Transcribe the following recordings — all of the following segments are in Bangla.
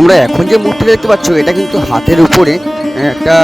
তোমরা এখন যে মূর্তিটা দেখতে পাচ্ছ, এটা কিন্তু হাতের উপরে একটা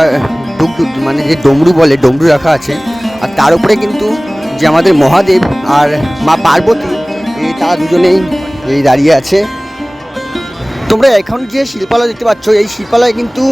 ডুগডুগ মানে যে ডমরু বলে, ডমরু রাখা আছে। আর তার উপরে কিন্তু যে আমাদের মহাদেব আর মা পার্বতী এই তারা দুজনেই, এই দাঁড়িয়ে আছে। তোমরা এখন যে শিল্পালয় দেখতে পাচ্ছ, এই শিল্পালয়ে কিন্তু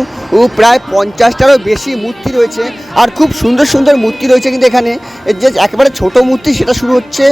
প্রায় পঞ্চাশটারও বেশি মূর্তি রয়েছে। আর খুব সুন্দর সুন্দর মূর্তি রয়েছে কিন্তু এখানে। যে একেবারে ছোট মূর্তি, সেটা শুরু হচ্ছে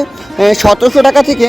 সতেরোশো টাকা থেকে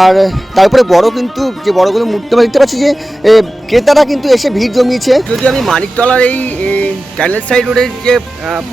আর তারপরে বড় কিন্তু যে বড়গুলো মূর্তি আমরা দেখতে পাচ্ছি যে ক্রেতারা কিন্তু এসে ভিড় জমিয়েছে। যদি আমি মানিকতলার এই ক্যানেল সাইড রোডের যে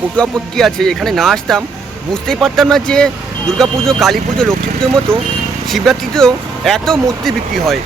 পটুয়াপট্টি আছে এখানে না আসতাম বুঝতেই পারতাম না যে দুর্গাপুজো কালী পুজো লক্ষ্মী পুজোর মতো শিবরাত্রিতেও এত মূর্তি বিক্রি হয়।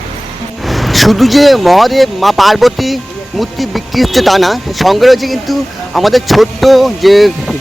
শুধু যে মহাদেব মা পার্বতী মূর্তি বিক্রি হচ্ছে তা না সঙ্গে রয়েছে কিন্তু আমাদের ছোট্ট যে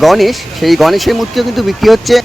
গণেশ সেই গণেশের মূর্তিও কিন্তু বিক্রি হচ্ছে।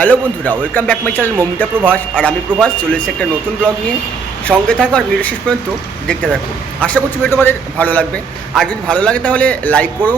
হ্যালো বন্ধুরা, welcome back my channel Momita Prabhas, আর আমি প্রভাস, চলে এসেছি একটা নতুন ব্লগ নিয়ে। সঙ্গে থাকো আর ভিডিও শেষ পর্যন্ত দেখতে থাকো। আশা করছি ভিডিও তোমাদের ভালো লাগবে। আর যদি ভালো লাগে তাহলে লাইক করো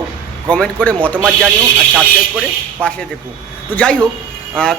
কমেন্ট করে মতামত জানিও, আর সাবস্ক্রাইব করে পাশে দেখো। তো যাই হোক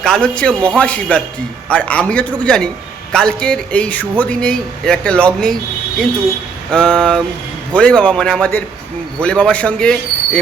কাল হচ্ছে মহাশিবরাত্রি, আর আমি যতটুকু জানি, কালকের এই শুভ দিনেই একটা লগ্নেই কিন্তু ভোলে বাবা মানে আমাদের ভোলে বাবার সঙ্গে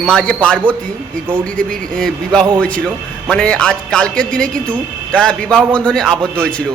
মা যে পার্বতী, এই গৌরী দেবীর বিবাহ হয়েছিল। মানে আজ কালকের দিনে কিন্তু তারা বিবাহ বন্ধনে আবদ্ধ হয়েছিল।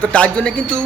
তো তার জন্য কিন্তু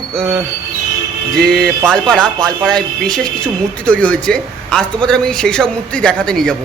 যে পালপাড়া, পালপাড়ায় বিশেষ কিছু মূর্তি তৈরি হয়েছে। আজ তোমাদের আমি সেই সব মূর্তি দেখাতে নিয়ে যাব।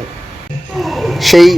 সেই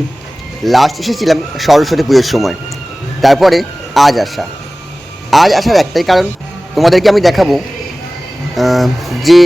লাস্ট এসেছিলাম সরস্বতী পুজোর সময়। তারপরে আজ আসা। আজ আসার একটাই কারণ তোমাদেরকে আমি দেখাবো যে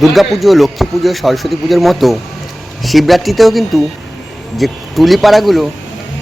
দুর্গাপুজো, লক্ষ্মী পুজো, সরস্বতী পুজোর মতো শিবরাত্রিতেও কিন্তু যে টুলিপাড়াগুলো,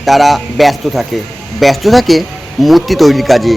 তারা ব্যস্ত থাকে। ব্যস্ত থাকে মূর্তি তৈরির কাজে।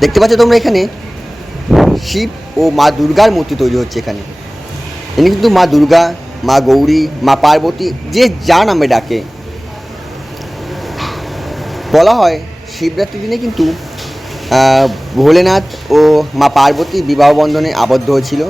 দেখতে পাচ্ছ তোমরা এখানে শিব ও মা দুর্গার মূর্তি তৈরি হচ্ছে এখানে। ইনি কিন্তু মা দুর্গা, মা গৌরী, মা পার্বতী, যে যা নামে ডাকে। বলা হয়, শিবরাত্রির দিনে কিন্তু ভোলেনাথ ও মা পার্বতী বিবাহ বন্ধনে আবদ্ধ হয়েছিল।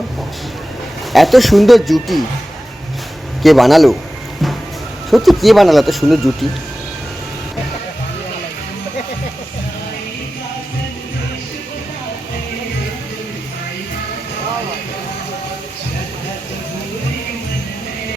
এত সুন্দর জুটি কে বানালো? সত্যি কে বানালো এত সুন্দর জুটি?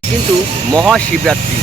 কিন্তু মহাশিবরাত্রি।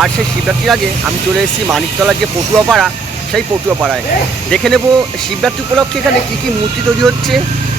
আর সেই শিবরাত্রির আগে আমি চলে এসেছি মানিকতলার যে পটুয়াপাড়া সেই পটুয়াপাড়ায়। দেখে নেব শিবরাত্রি উপলক্ষে এখানে কী কী মূর্তি তৈরি হচ্ছে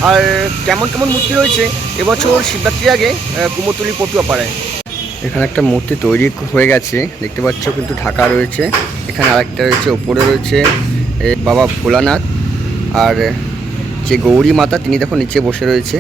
আর কেমন কেমন মূর্তি রয়েছে এবছর শিবরাত্রির আগে আহ, কুমোরটুলি পটুয়াপাড়ায়। এখানে একটা মূর্তি তৈরি হয়ে গেছে দেখতে পাচ্ছ কিন্তু ঢাকা রয়েছে। এখানে আরেকটা রয়েছে ওপরে রয়েছে বাবা ভোলানাথ আর যে গৌরী মাতা তিনি দেখো নিচে বসে রয়েছে।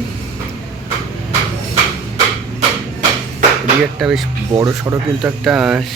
একটা বেশ বড় সড়ো কিন্তু একটা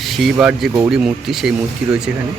শিব আর যে গৌরী মূর্তি সেই মূর্তি রয়েছে এখানে।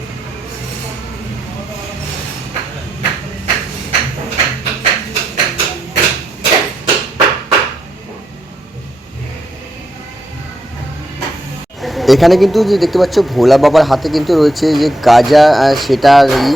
এখানে কিন্তু যে দেখতে পাচ্ছ ভোলা বাবার হাতে কিন্তু রয়েছে যে গাজা আহ, সেটা ই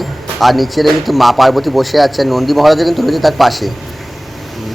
আর নিচের কিন্তু মা পার্বতী বসে আছে নন্দী মহারাজও কিন্তু রয়েছে তার পাশে।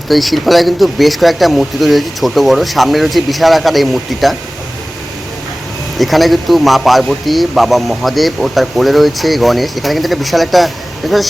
তো এই শিল্পালয়ে কিন্তু বেশ কয়েকটা মূর্তি তৈরি হয়েছে ছোটো বড়। সামনে রয়েছে বিশাল আকার এই মূর্তিটা। এখানে কিন্তু মা পার্বতী বাবা মহাদেব ও তার কোলে রয়েছে গণেশ। এখানে কিন্তু একটা বিশাল একটা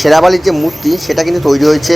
শেরাবালির যে মূর্তি সেটা কিন্তু তৈরি হয়েছে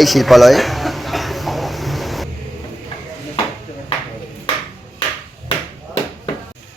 এই শিল্পালয়ে।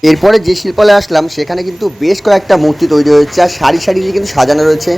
এরপরে যে শিল্পালয়ে আসলাম, সেখানে কিন্তু বেশ কয়েকটা মূর্তি তৈরি হয়েছে, আর সারি সারি দিয়ে কিন্তু সাজানো রয়েছে।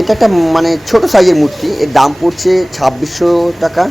এটা একটা মানে ছোট সাইজের মূর্তি, এর দাম পড়ছে ছাব্বিশশো টাকা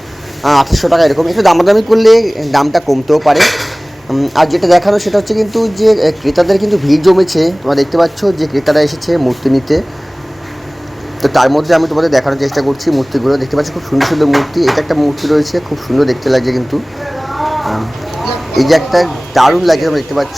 আঠাশশো টাকা এরকম। একটু দামাদামি করলে দামটা কমতেও পারে। আর যেটা দেখানো সেটা হচ্ছে কিন্তু যে ক্রেতাদের কিন্তু ভিড় জমেছে। তোমরা দেখতে পাচ্ছ যে ক্রেতারা এসেছে মূর্তি নিতে। তো তার মধ্যে আমি তোমাদের দেখানোর চেষ্টা করছি মূর্তিগুলো। দেখতে পাচ্ছ খুব সুন্দর সুন্দর মূর্তি। এটা একটা মূর্তি রয়েছে, খুব সুন্দর দেখতে লাগছে কিন্তু। এই যে একটা দারুণ লাগছে, তোমরা দেখতে পাচ্ছ।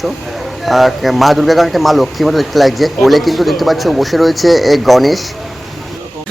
মা দুর্গা একটা মা লক্ষ্মীর মতো দেখতে লাগছে। কোলে কিন্তু দেখতে পাচ্ছ, বসে রয়েছে গণেশ।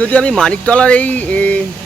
যদি আমি মানিকতলার এই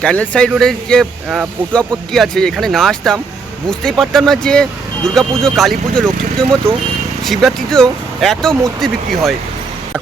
ক্যানেল সাইড রোডের যে পটুয়াপট্টি আছে এখানে না আসতাম, বুঝতেই পারতাম না যে দুর্গাপুজো কালী পুজো লক্ষ্মী পুজোর মতো শিবরাত্রিতেও এত মূর্তি বিক্রি হয়।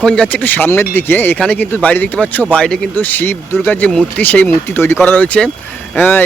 এখন যাচ্ছে একটু সামনের দিকে। এখানে কিন্তু বাইরে দেখতে পাচ্ছ, বাইরে কিন্তু শিব দুর্গার যে মূর্তি, সেই মূর্তি তৈরি করা রয়েছে।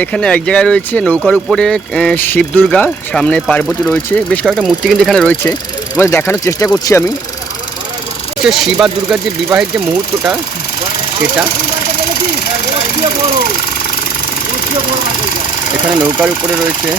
এখানে এক জায়গায় রয়েছে নৌকার উপরে শিব দুর্গা, সামনে পার্বতী রয়েছে। বেশ কয়েকটা মূর্তি কিন্তু এখানে রয়েছে। তোমাদের দেখানোর চেষ্টা করছি আমি। শিব আর দুর্গার যে বিবাহের যে মুহূর্তটা, সেটা। এখানে নৌকার উপরে রয়েছে।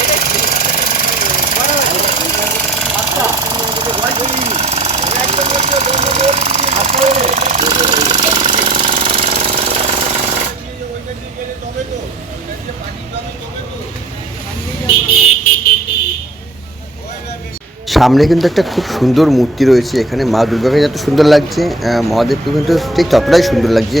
সামনে কিন্তু একটা খুব সুন্দর মূর্তি রয়েছে এখানে। মা দুর্গাকে যত সুন্দর লাগছে মহাদেবকে কিন্তু ঠিক ততটাই সুন্দর লাগছে।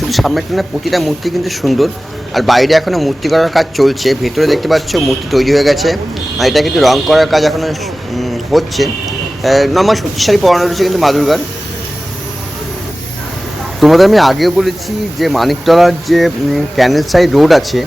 শুধু সামনেটা না, প্রতিটা মূর্তি কিন্তু সুন্দর। আর বাইরে এখনও মূর্তি করার কাজ চলছে। ভেতরে দেখতে পাচ্ছ, মূর্তি তৈরি হয়ে গেছে। আর এটা কিন্তু রং করার কাজ এখনও হচ্ছে। নর্মাল সত্যি শাড়ি পরানো রয়েছে কিন্তু মা দুর্গার। তোমাদের আমি আগেও বলেছি যে মানিকতলার যে ক্যানেল সাইড রোড আছে,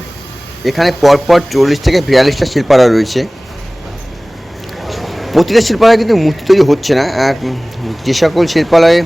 এখানে পরপর চল্লিশ থেকে বিয়াল্লিশটা শিল্পারা রয়েছে। প্রতিটা শিল্পালয়ে কিন্তু মূর্তি তৈরি হচ্ছে না। আর যে সকল শিল্পালয়ে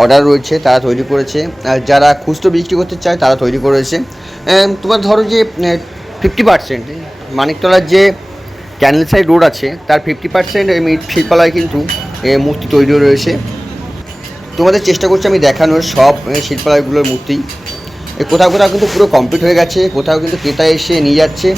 অর্ডার রয়েছে, তারা তৈরি করেছে। আর যারা খুচরো বিক্রি করতে চায়, তারা তৈরি করেছে। তোমার ধরো যে ফিফটি পার্সেন্ট মানিকতলার যে ক্যানেল সাইড রোড আছে, তার ফিফটি পার্সেন্ট শিল্পালয়ে কিন্তু মূর্তি তৈরি রয়েছে। তোমাদের চেষ্টা করছি আমি দেখানোর সব শিল্পালয়গুলোর মূর্তি। কোথাও কোথাও কিন্তু পুরো কমপ্লিট হয়ে গেছে, কোথাও কিন্তু ক্রেতা এসে নিয়ে যাচ্ছে।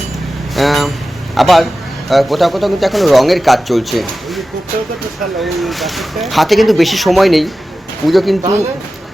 আবার কোথাও কোথাও কিন্তু এখন রঙের কাজ চলছে। হাতে কিন্তু বেশি সময় নেই। পুজো কিন্তু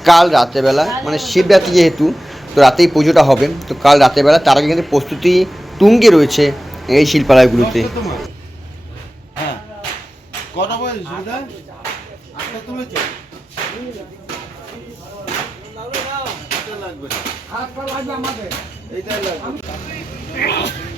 কাল রাতেরবেলা মানে শিবরাত্রি যেহেতু, তো রাতেই পুজোটা হবে। তো কাল রাতেরবেলা তার আগে কিন্তু প্রস্তুতি তুঙ্গে রয়েছে এই শিল্পালয়গুলোতে। হ্যাঁ। এইটাই লাগবে।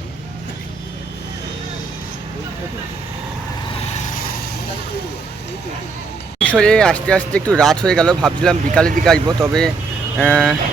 মিশরে আস্তে আস্তে একটু রাত হয়ে গেল, ভাবছিলাম বিকালের দিকে আসব, তবে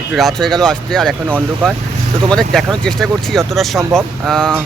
একটু রাত হয়ে গেল আসতে আর এখন অন্ধকার। তো তোমাদের দেখানোর চেষ্টা করছি যতটা সম্ভব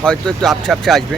হয়তো একটু আপছে আপছে আসবে।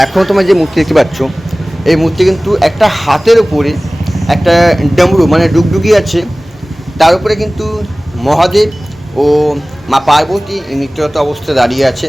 এখন তোমরা যে মূর্তি দেখতে পাচ্ছ, এই মূর্তি কিন্তু একটা হাতের উপরে একটা ডমরু মানে ডুগডুগি আছে। তার উপরে কিন্তু মহাদেব ও মা পার্বতী নৃত্যরত অবস্থায় দাঁড়িয়ে আছে।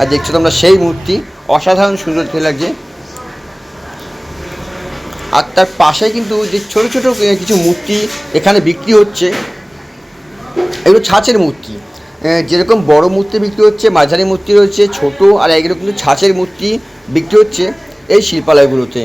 আর দেখছ তোমরা সেই মূর্তি, অসাধারণ সুন্দর দেখতে লাগছে। আর তার পাশে কিন্তু যে ছোট ছোট কিছু মূর্তি এখানে বিক্রি হচ্ছে। এগুলো ছাঁচের মূর্তি। যেরকম বড় মূর্তি বিক্রি হচ্ছে, মাঝারি মূর্তি রয়েছে, ছোট, আর এগুলো কিন্তু ছাঁচের মূর্তি। বিক্রি হচ্ছে এই শিল্পালয়গুলোতে।